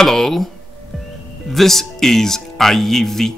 Hello, this is Ayivi.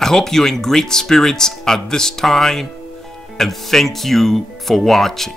I hope you're in great spirits at this time and thank you for watching.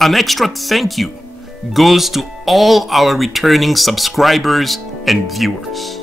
An extra thank you goes to all our returning subscribers and viewers.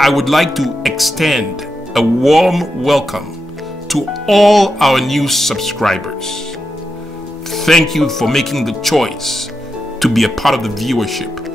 I would like to extend a warm welcome to all our new subscribers. Thank you for making the choice to be a part of the viewership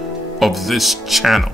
of this channel.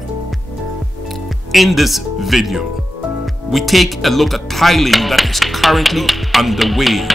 In this video, we take a look at tiling that is currently underway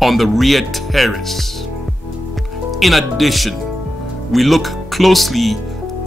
on the rear terrace. In addition, we look closely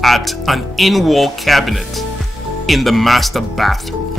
at an in-wall cabinet in the master bathroom.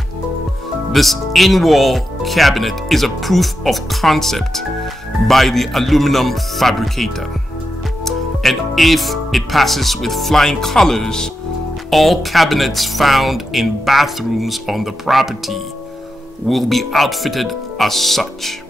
This in-wall cabinet is a proof of concept by the aluminum fabricator. And if it passes with flying colors, all cabinets found in bathrooms on the property will be outfitted as such.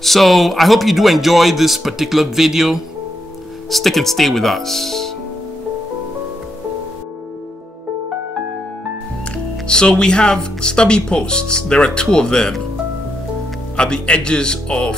So I hope you do enjoy this particular video. Stick and stay with us. So we have stubby posts. There are two of them at the edges of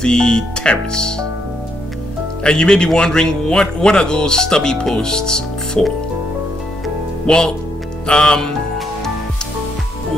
the terrace. And you may be wondering what what are those stubby posts for? Well, um,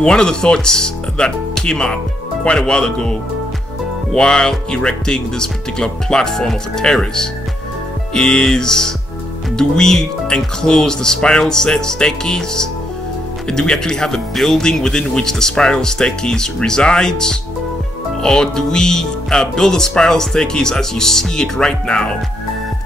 one of the thoughts that came up quite a while ago while erecting this particular platform of a terrace is do we enclose the spiral staircase do we actually have a building within which the spiral staircase resides? Or do we uh, build a spiral staircase as you see it right now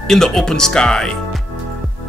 in the open sky?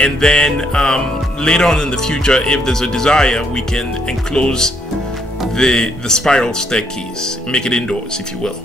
And then um, later on in the future, if there's a desire, we can enclose the, the spiral staircase, make it indoors, if you will.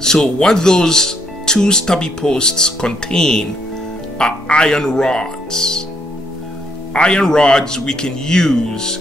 So, what those two stubby posts contain are iron rods iron rods we can use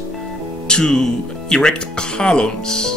to erect columns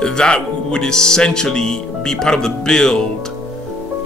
that would essentially be part of the build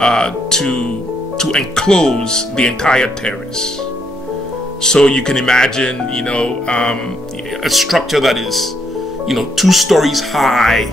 uh, to to enclose the entire terrace. So you can imagine, you know, um, a structure that is, you know, two stories high,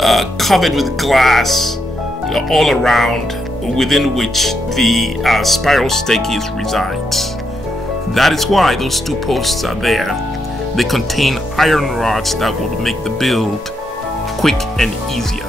uh, covered with glass you know, all around, within which the uh, spiral staircase resides. That is why those two posts are there. They contain iron rods that will make the build quick and easier.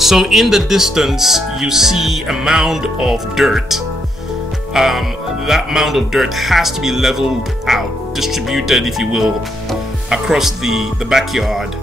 So in the distance, you see a mound of dirt. Um, that mound of dirt has to be leveled out, distributed, if you will, across the, the backyard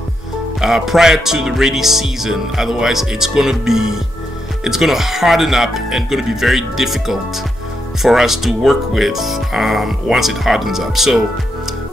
uh, prior to the rainy season. Otherwise, it's going to be it's going to harden up and going to be very difficult for us to work with um, once it hardens up. So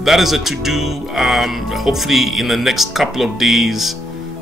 that is a to do. Um, hopefully, in the next couple of days,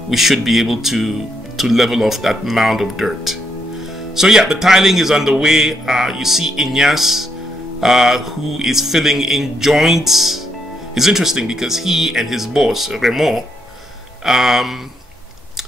we should be able to to level off that mound of dirt. So yeah, the tiling is underway. Uh, you see Inyas, uh, who is filling in joints. It's interesting because he and his boss Remo um,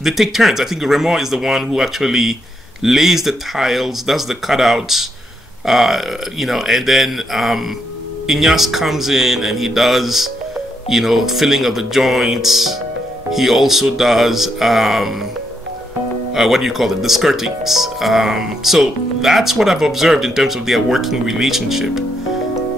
they take turns. I think Remo is the one who actually lays the tiles, does the cutouts, uh, you know, and then um, Inyas comes in and he does, you know, filling of the joints. He also does, um, uh, what do you call it, the skirtings. Um, so that's what I've observed in terms of their working relationship.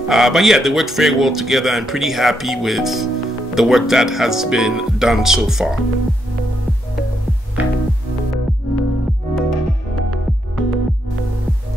Uh, but yeah, they work very well together. I'm pretty happy with the work that has been done so far.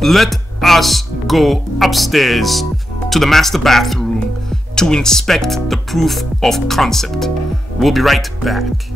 Let us go upstairs to the master bathroom to inspect the proof of concept. We'll be right back.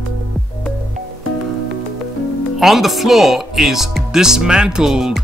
On the floor is dismantled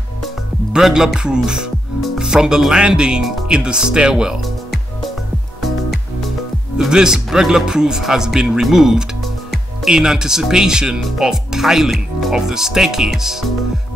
burglar proof from the landing in the stairwell. This burglar proof has been removed in anticipation of tiling of the staircase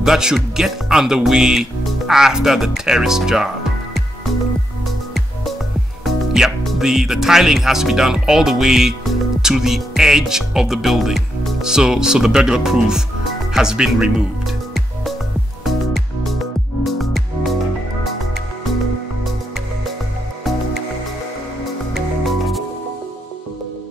that should get underway after the terrace job. Yep, the, the tiling has to be done all the way to the edge of the building. So, so the burglar proof has been removed.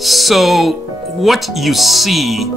So, what you see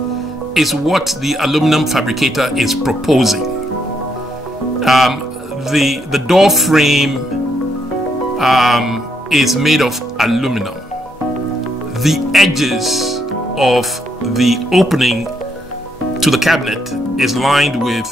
is what the aluminum fabricator is proposing. Um, the the door frame um, is made of aluminum. The edges of the opening to the cabinet is lined with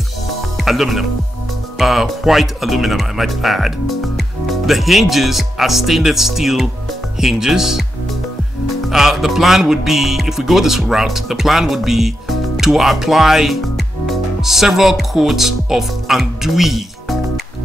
aluminum, uh, white aluminum, I might add. The hinges are stainless steel hinges. Uh, the plan would be, if we go this route, the plan would be to apply several coats of enduit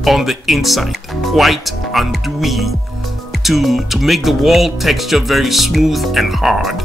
on the inside, white enduit, to to make the wall texture very smooth and hard,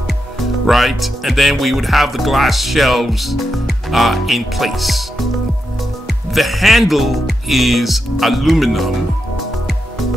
right? And then we would have the glass shelves uh, in place. The handle is aluminum,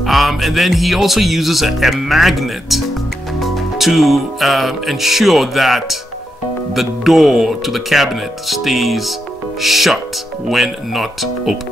um, and then he also uses a, a magnet to uh, ensure that the door to the cabinet stays shut when not open.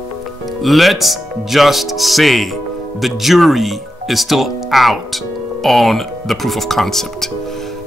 Let's just say the jury is still out on the proof of concept.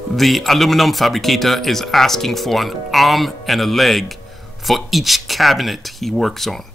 The aluminum fabricator is asking for an arm and a leg for each cabinet he works on.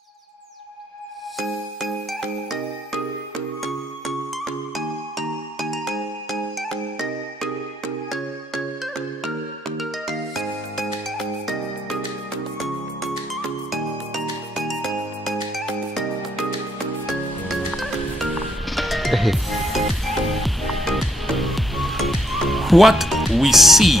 what we see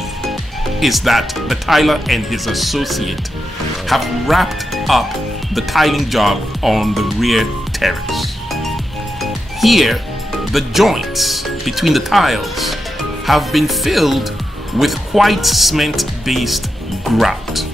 is that the tiler and his associate have wrapped up the tiling job on the rear terrace. Here, the joints between the tiles have been filled with white cement based grout,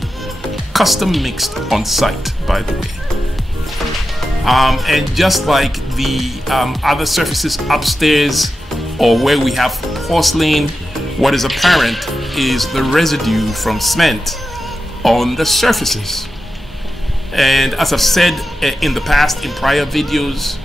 custom mixed on site, by the way. Um, and just like the um, other surfaces upstairs or where we have porcelain what is apparent is the residue from cement on the surfaces. And as I've said eh, in the past in prior videos,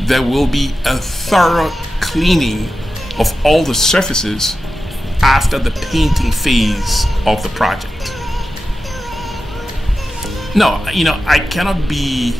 there will be a thorough cleaning of all the surfaces after the painting phase of the project. No, you know, I cannot be,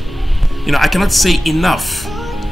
you know, I cannot say enough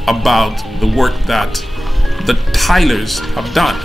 about the work that the tilers have done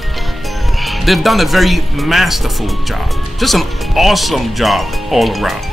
they've done a very masterful job. Just an awesome job all around.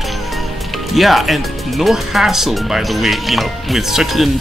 Yeah, and no hassle, by the way, you know, with certain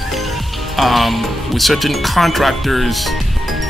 um, with certain contractors.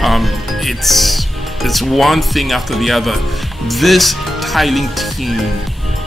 Um, it's it's one thing after the other. This tiling team,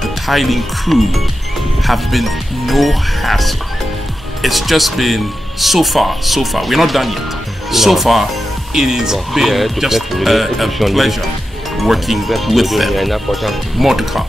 the tiling crew, have been no hassle. It's just been so far, so far. We're not done yet. So far, it has been just a, a pleasure working with them. More to come.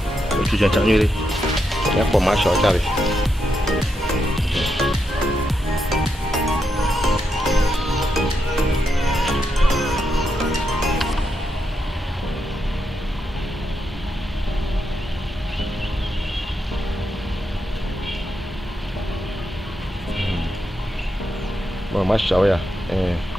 Bom, mas tchau, é. é.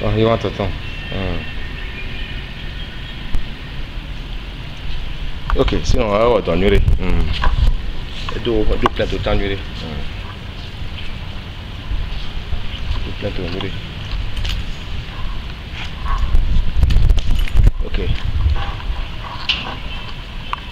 Oh, il rentre, attends. Hmm. Ok, sinon, on va dans le Deux plateaux, tant Deux plateaux, Ok.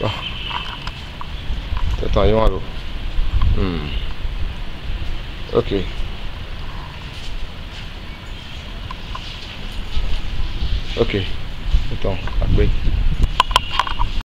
Oh. Attends, il rentre. Hmm. Ok. Ok. Então, aguente.